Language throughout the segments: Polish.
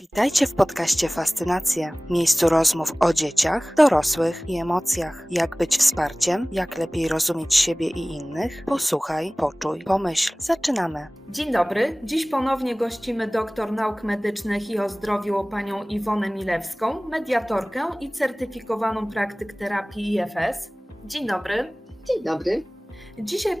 Witajcie w podcaście Fascynacje, miejscu rozmów o dzieciach, dorosłych i emocjach. Jak być wsparciem, jak lepiej rozumieć siebie i innych. Posłuchaj, poczuj, pomyśl. Zaczynamy. Dzień dobry. Dziś ponownie gościmy doktor nauk medycznych i o zdrowiu panią Iwonę Milewską, mediatorkę i certyfikowaną praktyk terapii IFS. Dzień dobry. Dzień dobry. Dzisiaj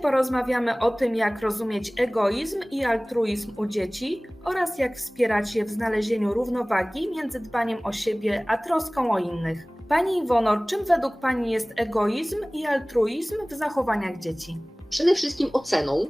porozmawiamy o tym, jak rozumieć egoizm i altruizm u dzieci oraz jak wspierać je w znalezieniu równowagi między dbaniem o siebie a troską o innych. Pani Iwono, czym według Pani jest egoizm i altruizm w zachowaniach dzieci? Przede wszystkim oceną,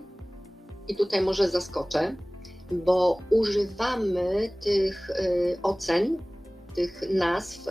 i tutaj może zaskoczę, bo używamy tych y, ocen, tych nazw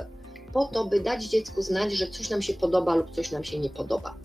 po to, by dać dziecku znać, że coś nam się podoba lub coś nam się nie podoba.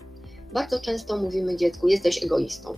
Bardzo często mówimy dziecku, jesteś egoistą.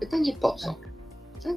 Pytanie po co? Tak?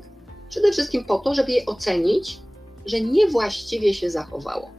Przede wszystkim po to, żeby je ocenić, że niewłaściwie się zachowało.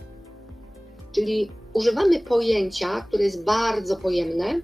Czyli używamy pojęcia, które jest bardzo pojemne,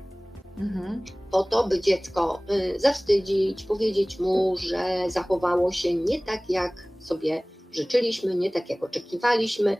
Mhm. po to, by dziecko y, zawstydzić, powiedzieć mu, że zachowało się nie tak, jak sobie życzyliśmy, nie tak, jak oczekiwaliśmy,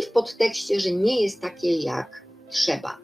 i w podtekście, że nie jest takie, jak trzeba.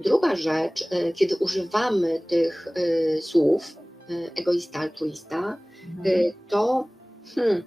Druga rzecz, y, kiedy używamy tych y, słów, y, egoista, altruista, Mhm. to hmm,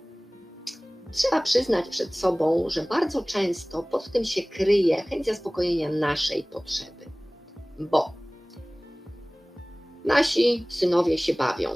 trzeba przyznać przed sobą, że bardzo często pod tym się kryje chęć zaspokojenia naszej potrzeby. Bo nasi synowie się bawią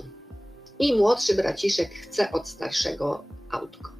i młodszy braciszek chce od starszego autko.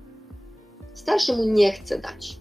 Starszy mu nie chce dać.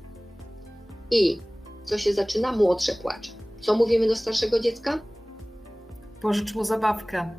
I co się zaczyna? Młodsze płacze. Co mówimy do starszego dziecka? Pożycz mu zabawkę.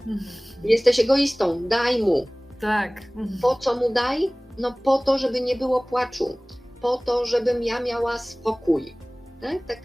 Jesteś egoistą, daj mu. Tak. Po co mu daj? No po to, żeby nie było płaczu, po to, żebym ja miała spokój. Tak, tak.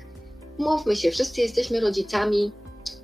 Mówmy się, wszyscy jesteśmy rodzicami,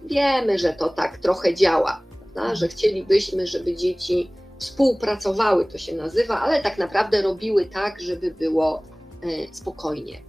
wiemy, że to tak trochę działa, prawda? że chcielibyśmy, żeby dzieci współpracowały, to się nazywa, ale tak naprawdę robiły tak, żeby było e, spokojnie.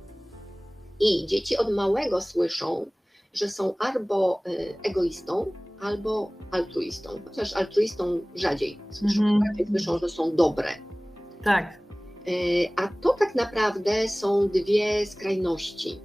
I dzieci od małego słyszą, że są albo e, egoistą, albo altruistą. Chociaż altruistą rzadziej słyszą, Mhm. raczej słyszą, że są dobre. Tak. E, A to tak naprawdę są dwie skrajności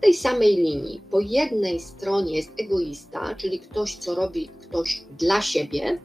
tej samej linii. Po jednej stronie jest egoista, czyli ktoś, co robi ktoś dla siebie,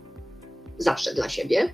zawsze dla siebie,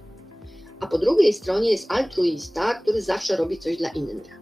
a po drugiej stronie jest altruista, który zawsze robi coś dla innych.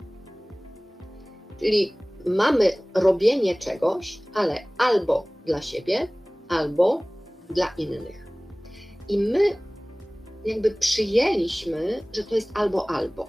Czyli mamy robienie czegoś, ale albo dla siebie, albo dla innych. I my jakby przyjęliśmy, że to jest albo albo.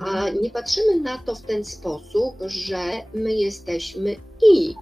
A nie patrzymy na to w ten sposób, że my jesteśmy i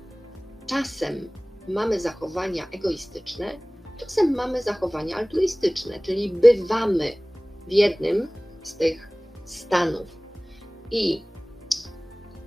czasem mamy zachowania egoistyczne, czasem mamy zachowania altruistyczne, czyli bywamy w jednym z tych stanów. I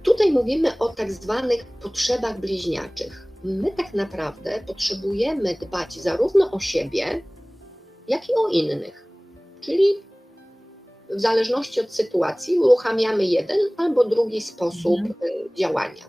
tutaj mówimy o tak zwanych potrzebach bliźniaczych. My tak naprawdę potrzebujemy dbać zarówno o siebie, jak i o innych. Czyli w zależności od sytuacji uruchamiamy jeden albo drugi sposób Mhm. y, działania.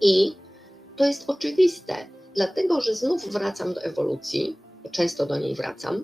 I to jest oczywiste, dlatego że znów wracam do ewolucji, często do niej wracam,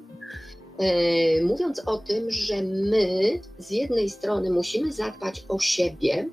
y, mówiąc o tym, że my z jednej strony musimy zadbać o siebie,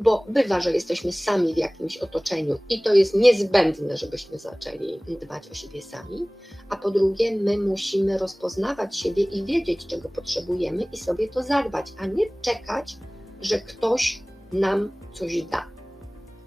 bo bywa, że jesteśmy sami w jakimś otoczeniu i to jest niezbędne, żebyśmy zaczęli dbać o siebie sami, a po drugie, my musimy rozpoznawać siebie i wiedzieć, czego potrzebujemy i sobie to zadbać, a nie czekać, że ktoś nam coś da.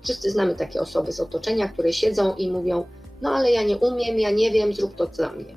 Wszyscy znamy takie osoby z otoczenia, które siedzą i mówią: No, ale ja nie umiem, ja nie wiem, zrób to za mnie.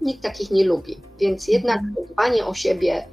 Nikt takich nie lubi, więc jednak dbanie o siebie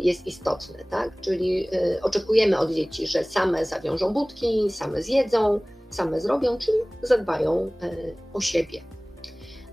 jest istotne, tak? Czyli y, oczekujemy od dzieci, że same zawiążą budki, same zjedzą, same zrobią, czyli zadbają y, o siebie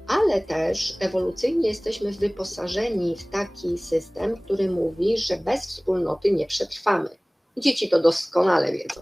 ale też ewolucyjnie jesteśmy wyposażeni w taki system, który mówi, że bez wspólnoty nie przetrwamy. Dzieci to doskonale wiedzą.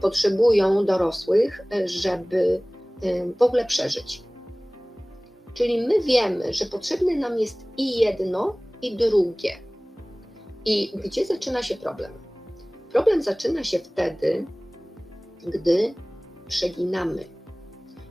Potrzebują dorosłych, żeby w ogóle przeżyć. Czyli my wiemy, że potrzebne nam jest i jedno, i drugie. I gdzie zaczyna się problem? Problem zaczyna się wtedy, gdy przeginamy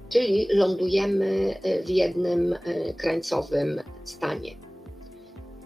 czyli lądujemy e, w jednym e, krańcowym stanie.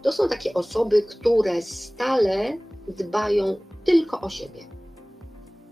To są takie osoby, które stale dbają tylko o siebie.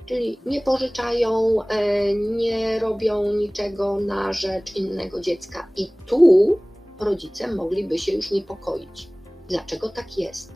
Czyli nie pożyczają, e, nie robią niczego na rzecz innego dziecka. I tu rodzice mogliby się już niepokoić. Dlaczego tak jest?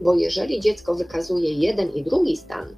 Bo jeżeli dziecko wykazuje jeden i drugi stan,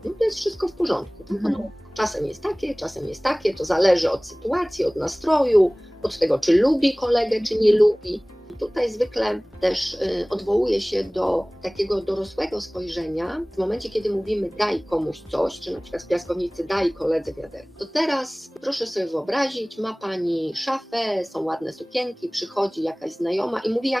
no to jest wszystko w porządku. Tak? Mhm. Ono czasem jest takie, czasem jest takie, to zależy od sytuacji, od nastroju, od tego, czy lubi kolegę, czy nie lubi. Tutaj zwykle też y, odwołuje się do takiego dorosłego spojrzenia. W momencie, kiedy mówimy daj komuś coś, czy na przykład w piaskownicy daj koledze wiaderko, to teraz proszę sobie wyobrazić, ma pani szafę, są ładne sukienki, przychodzi jakaś znajoma i mówi ja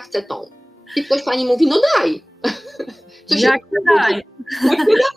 chcę tą. I ktoś pani mówi no daj. Co się Jak daj?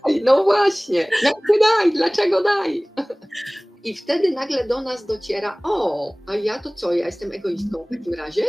daj, no właśnie, jak ty daj, dlaczego daj? I wtedy nagle do nas dociera, o, a ja to co, ja jestem egoistką w takim razie?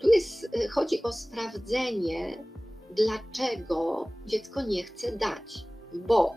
Tu jest, y, chodzi o sprawdzenie, dlaczego dziecko nie chce dać, bo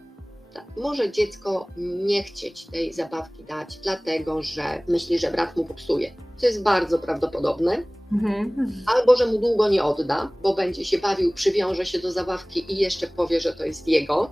tak, może dziecko nie chcieć tej zabawki dać, dlatego że myśli, że brat mu popsuje, co jest bardzo prawdopodobne, Mhm. albo że mu długo nie odda, bo będzie się bawił, przywiąże się do zabawki i jeszcze powie, że to jest jego,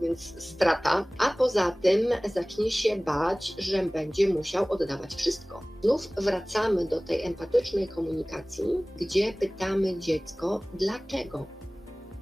więc strata. A poza tym zacznie się bać, że będzie musiał oddawać wszystko. Znów wracamy do tej empatycznej komunikacji, gdzie pytamy dziecko, dlaczego.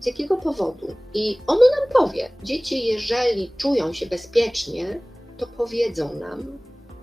Z jakiego powodu? I ono nam powie. Dzieci, jeżeli czują się bezpiecznie, to powiedzą nam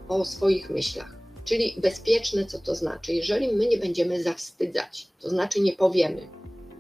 o swoich myślach. Czyli bezpieczne, co to znaczy? Jeżeli my nie będziemy zawstydzać, to znaczy nie powiemy,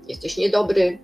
jesteś niedobry,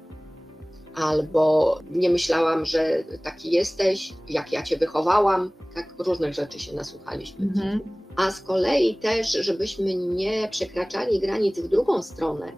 albo nie myślałam, że taki jesteś, jak ja cię wychowałam, tak różnych rzeczy się nasłuchaliśmy. Mhm. A z kolei też, żebyśmy nie przekraczali granic w drugą stronę,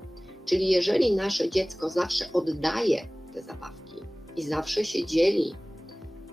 czyli jeżeli nasze dziecko zawsze oddaje te zabawki i zawsze się dzieli,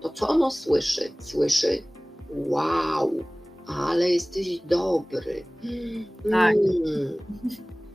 to co ono słyszy? Słyszy, wow, ale jesteś dobry. Tak. Mm.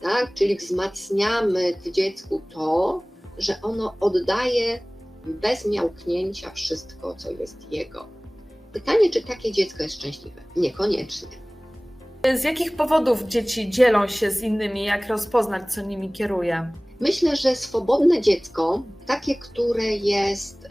tak, czyli wzmacniamy w dziecku to, że ono oddaje bez miałknięcia wszystko, co jest jego. Pytanie, czy takie dziecko jest szczęśliwe? Niekoniecznie. Z jakich powodów dzieci dzielą się z innymi, jak rozpoznać, co nimi kieruje? Myślę, że swobodne dziecko, takie, które jest,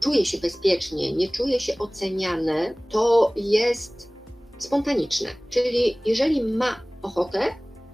czuje się bezpiecznie, nie czuje się oceniane, to jest spontaniczne. Czyli jeżeli ma ochotę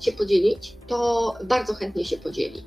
się podzielić, to bardzo chętnie się podzieli.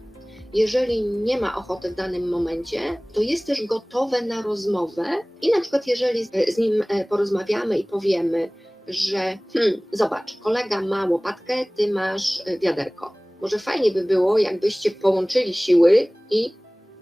Jeżeli nie ma ochoty w danym momencie, to jest też gotowe na rozmowę i na przykład jeżeli z- nim e, porozmawiamy i powiemy, że hmm, zobacz, kolega ma łopatkę, ty masz e, wiaderko. Może fajnie by było, jakbyście połączyli siły i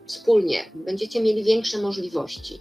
wspólnie będziecie mieli większe możliwości.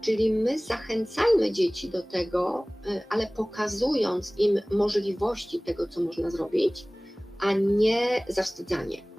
Czyli my zachęcajmy dzieci do tego, y, ale pokazując im możliwości tego, co można zrobić, a nie zawstydzanie.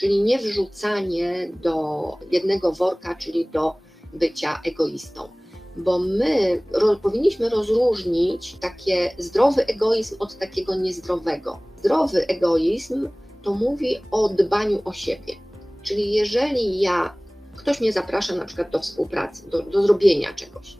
Czyli nie wrzucanie do jednego worka, czyli do bycia egoistą. Bo my ro, powinniśmy rozróżnić takie zdrowy egoizm od takiego niezdrowego. Zdrowy egoizm to mówi o dbaniu o siebie. Czyli jeżeli ja, ktoś mnie zaprasza na przykład do współpracy, do, do zrobienia czegoś,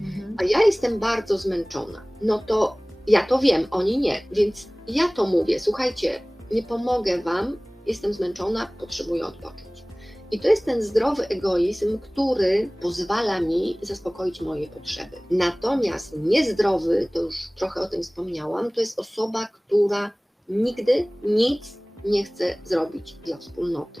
a ja jestem bardzo zmęczona, no to ja to wiem, oni nie, więc ja to mówię, słuchajcie, nie pomogę wam, jestem zmęczona, potrzebuję odpocząć. I to jest ten zdrowy egoizm, który pozwala mi zaspokoić moje potrzeby. Natomiast niezdrowy, to już trochę o tym wspomniałam, to jest osoba, która nigdy nic nie chce zrobić dla wspólnoty.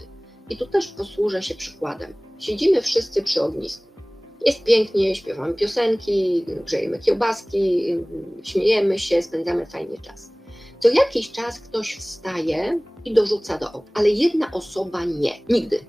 I tu też posłużę się przykładem. Siedzimy wszyscy przy ognisku. Jest pięknie, śpiewamy piosenki, grzejemy kiełbaski, śmiejemy się, spędzamy fajnie czas. Co jakiś czas ktoś wstaje i dorzuca do ognia, ale jedna osoba nie, nigdy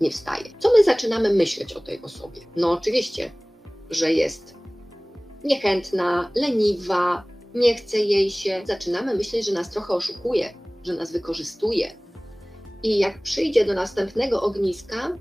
nie wstaje. Co my zaczynamy myśleć o tej osobie? No oczywiście, że jest niechętna, leniwa, nie chce jej się. Zaczynamy myśleć, że nas trochę oszukuje, że nas wykorzystuje. I jak przyjdzie do następnego ogniska,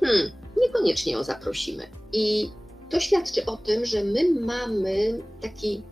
hmm, niekoniecznie ją zaprosimy. I to świadczy o tym, że my mamy taki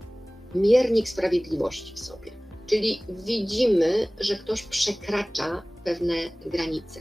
miernik sprawiedliwości w sobie. Czyli widzimy, że ktoś przekracza pewne granice.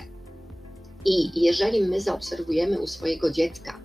I jeżeli my zaobserwujemy u swojego dziecka,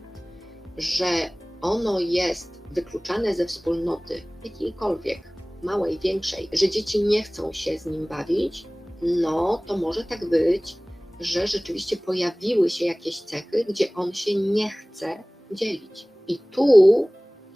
że ono jest wykluczane ze wspólnoty jakiejkolwiek, małej, większej, że dzieci nie chcą się z nim bawić, no to może tak być, że rzeczywiście pojawiły się jakieś cechy, gdzie on się nie chce dzielić. I tu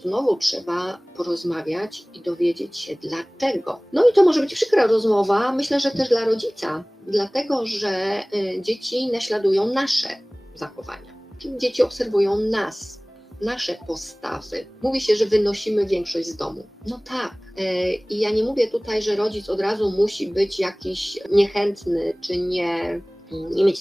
znowu trzeba porozmawiać i dowiedzieć się dlaczego. No i to może być przykra rozmowa, myślę, że też dla rodzica, dlatego że y, dzieci naśladują nasze zachowania. Czyli dzieci obserwują nas, nasze postawy. Mówi się, że wynosimy większość z domu. No tak. y, I ja nie mówię tutaj, że rodzic od razu musi być jakiś niechętny, czy nie, nie mieć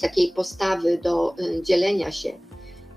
takiej postawy do y, dzielenia się,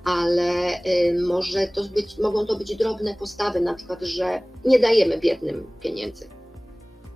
ale y, może to być, mogą to być drobne postawy, na przykład, że nie dajemy biednym pieniędzy.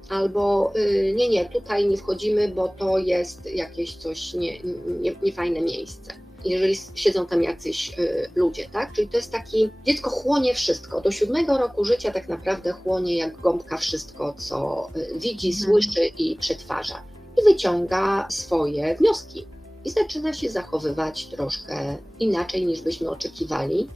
Albo y, nie, nie, tutaj nie wchodzimy, bo to jest jakieś coś nie, nie, niefajne miejsce. Jeżeli siedzą tam jacyś y, ludzie, tak? Czyli to jest taki, dziecko chłonie wszystko. Do siódmego roku życia tak naprawdę chłonie jak gąbka wszystko, co widzi, Mhm. słyszy i przetwarza. I wyciąga swoje wnioski i zaczyna się zachowywać troszkę inaczej niż byśmy oczekiwali.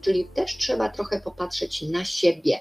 Czyli też trzeba trochę popatrzeć na siebie.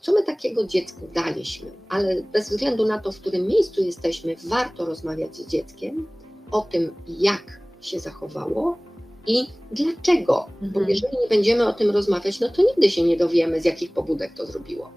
Co my takiego dziecku daliśmy, ale bez względu na to, w którym miejscu jesteśmy, warto rozmawiać z dzieckiem o tym, jak się zachowało i dlaczego. Bo Mhm. jeżeli nie będziemy o tym rozmawiać, no to nigdy się nie dowiemy, z jakich pobudek to zrobiło.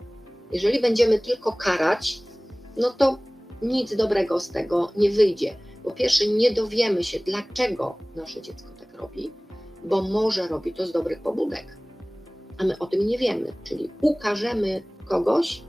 Jeżeli będziemy tylko karać, no to nic dobrego z tego nie wyjdzie. Po pierwsze, nie dowiemy się, dlaczego nasze dziecko tak robi, bo może robi to z dobrych pobudek, a my o tym nie wiemy. Czyli ukażemy kogoś,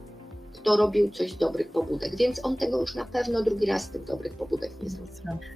kto robił coś z dobrych pobudek, więc on tego już na pewno drugi raz z tych dobrych pobudek nie zrobi.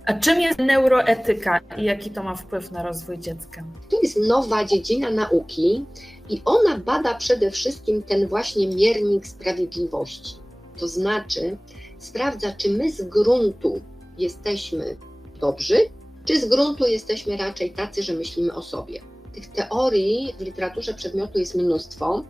A czym jest neuroetyka i jaki to ma wpływ na rozwój dziecka? To jest nowa dziedzina nauki i ona bada przede wszystkim ten właśnie miernik sprawiedliwości. To znaczy sprawdza, czy my z gruntu jesteśmy dobrzy, czy z gruntu jesteśmy raczej tacy, że myślimy o sobie. Tych teorii w literaturze przedmiotu jest mnóstwo.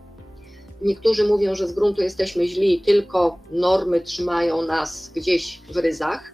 Niektórzy mówią, że z gruntu jesteśmy źli, tylko normy trzymają nas gdzieś w ryzach.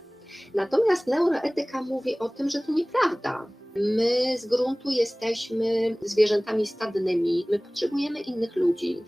Natomiast neuroetyka mówi o tym, że to nieprawda. My z gruntu jesteśmy zwierzętami stadnymi, my potrzebujemy innych ludzi.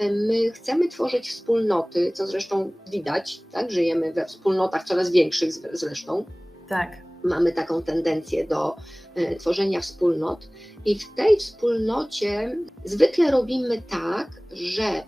My chcemy tworzyć wspólnoty, co zresztą widać, tak? Żyjemy we wspólnotach coraz większych zresztą. Tak. Mamy taką tendencję do e, tworzenia wspólnot, i w tej wspólnocie zwykle robimy tak, że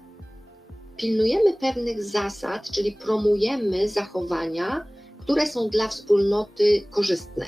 pilnujemy pewnych zasad, czyli promujemy zachowania, które są dla wspólnoty korzystne.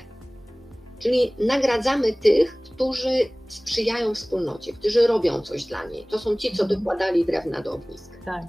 Czyli nagradzamy tych, którzy sprzyjają wspólnocie, którzy robią coś dla niej. To są ci, co Mhm. dokładali drewna do ogniska. Tak.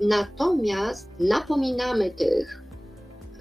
Natomiast napominamy tych,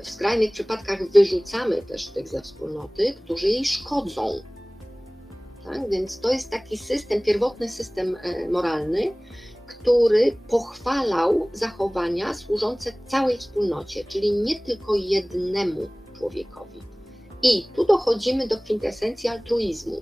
w skrajnych przypadkach wyrzucamy też tych ze wspólnoty, którzy jej szkodzą. Tak? Więc to jest taki system, pierwotny system e, moralny, który pochwalał zachowania służące całej wspólnocie, czyli nie tylko jednemu człowiekowi. I tu dochodzimy do kwintesencji altruizmu,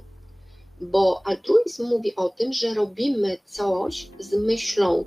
bo altruizm mówi o tym, że robimy coś z myślą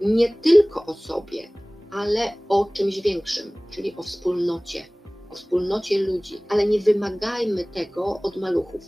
nie tylko o sobie, ale o czymś większym, czyli o wspólnocie, o wspólnocie ludzi, ale nie wymagajmy tego od maluchów.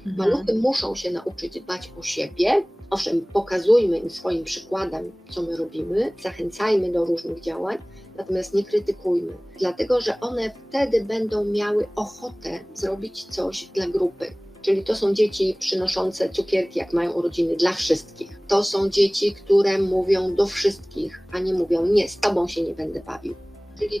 Mhm. Maluchy muszą się nauczyć dbać o siebie. Owszem, pokazujmy im swoim przykładem, co my robimy, zachęcajmy do różnych działań, natomiast nie krytykujmy, dlatego że one wtedy będą miały ochotę zrobić coś dla grupy. Czyli to są dzieci przynoszące cukierki, jak mają urodziny, dla wszystkich. To są dzieci, które mówią do wszystkich, a nie mówią: Nie, z tobą się nie będę bawił. Czyli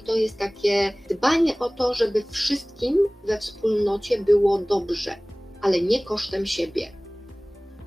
to jest takie dbanie o to, żeby wszystkim we wspólnocie było dobrze, ale nie kosztem siebie.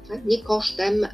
Tak? Nie kosztem e,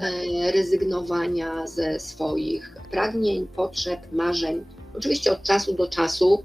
rezygnowania ze swoich pragnień, potrzeb, marzeń. Oczywiście od czasu do czasu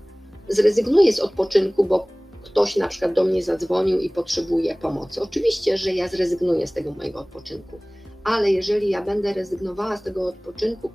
zrezygnuję z odpoczynku, bo ktoś na przykład do mnie zadzwonił i potrzebuje pomocy. Oczywiście, że ja zrezygnuję z tego mojego odpoczynku, ale jeżeli ja będę rezygnowała z tego odpoczynku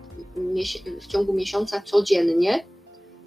w ciągu miesiąca codziennie,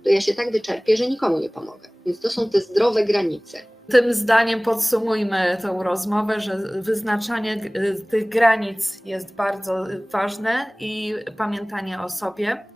to ja się tak wyczerpię, że nikomu nie pomogę. Więc to są te zdrowe granice. Tym zdaniem podsumujmy tą rozmowę, że wyznaczanie tych granic jest bardzo ważne i pamiętanie o sobie.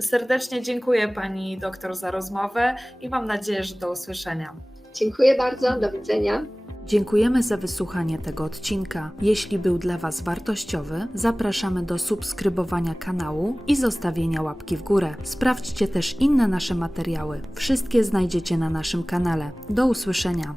Serdecznie dziękuję Pani doktor za rozmowę i mam nadzieję, że do usłyszenia. Dziękuję bardzo, do widzenia. Dziękujemy za wysłuchanie tego odcinka. Jeśli był dla Was wartościowy, zapraszamy do subskrybowania kanału i zostawienia łapki w górę. Sprawdźcie też inne nasze materiały. Wszystkie znajdziecie na naszym kanale. Do usłyszenia.